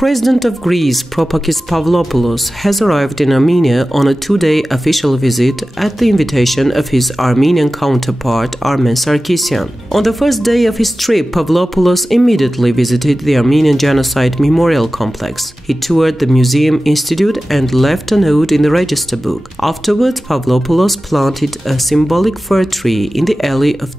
President of Greece, Prokopis Pavlopoulos, has arrived in Armenia on a two day official visit at the invitation of his Armenian counterpart, Armen Sarkissian. On the first day of his trip, Pavlopoulos immediately visited the Armenian Genocide Memorial Complex. He toured the Museum Institute and left a note in the register book. Afterwards, Pavlopoulos planted a symbolic fir tree in the alley of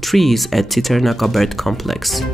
trees at Tsitsernakaberd complex.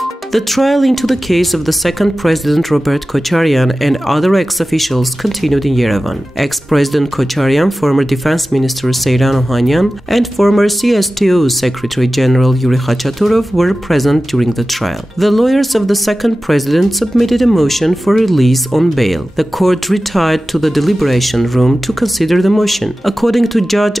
The trial into the case of the second president Robert Kocharyan and other ex-officials continued in Yerevan. Ex-president Kocharyan, former defense minister Seyran Ohanyan, and former CSTO Secretary General Yuri Khachaturov were present during the trial. The lawyers of the second president submitted a motion for release on bail. The court retired to the deliberation room to consider the motion. According to Judge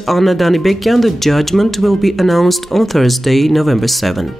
Anna Danibekyan, the judgment will be announced on Thursday, November 7.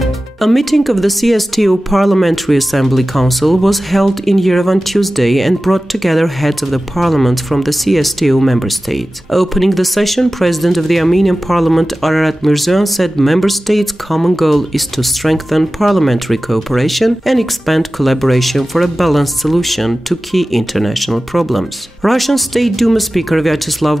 A meeting of the CSTO Parliamentary Assembly Council was held in Yerevan Tuesday and brought together heads of the parliament from the CSTO member states. Opening the session, President of the Armenian Parliament Ararat Mirzoyan said member states' common goal is to strengthen parliamentary cooperation and expand collaboration for a balanced solution to key international problems. Russian State Duma Speaker Vyacheslav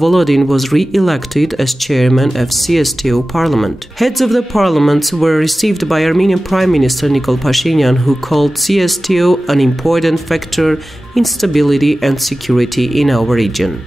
Volodin was re-elected as chairman of CSTO Parliament. Heads of the parliaments were received by Armenian Prime Minister Nikol Pashinyan, who called CSTO an important factor in stability and security in our region.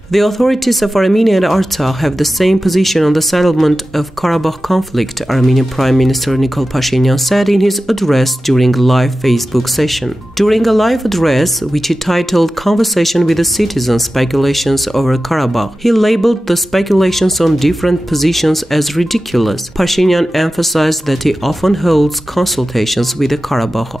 The authorities of Armenia and Artsakh have the same position on the settlement of Karabakh conflict, Armenian Prime Minister Nikol Pashinyan said in his address during a live Facebook session. During a live address, which he titled Conversation with the Citizens Speculations over Karabakh, he labeled the speculations on different positions as ridiculous. Pashinyan emphasized that he often holds consultations with the Karabakh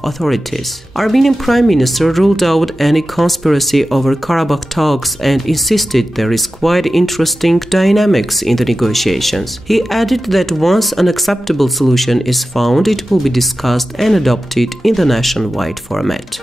authorities. Armenian Prime Minister ruled out any conspiracy over Karabakh talks and insisted there is quite interesting dynamics in the negotiations. He added that once an acceptable solution is found, it will be discussed and adopted in the nationwide format.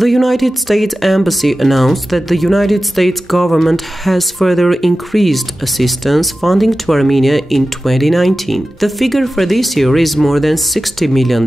The United States Embassy announced that the United States government has further increased assistance funding to Armenia in 2019. The figure for this year is more than $60 million,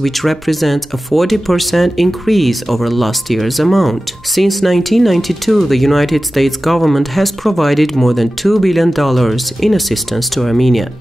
which represents a 40% increase over last year's amount. Since 1992, the United States government has provided more than $2 billion in assistance to Armenia.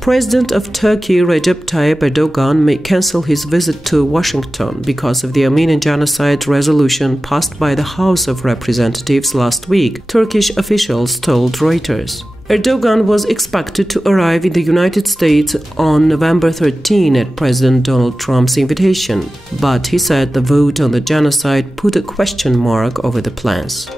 President of Turkey Recep Tayyip Erdogan may cancel his visit to Washington because of the Armenian genocide resolution passed by the House of Representatives last week, Turkish officials told Reuters. Erdogan was expected to arrive in the United States on November 13 at President Donald Trump's invitation, but he said the vote on the genocide put a question mark over the plans.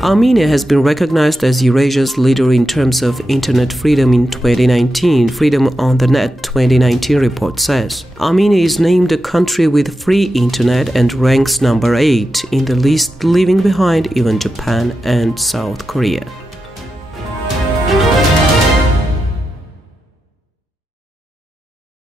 Armenia has been recognized as Eurasia's leader in terms of internet freedom in 2019, Freedom on the Net 2019 report says. Armenia is named a country with free internet and ranks number 8 in the list, leaving behind even Japan and South Korea.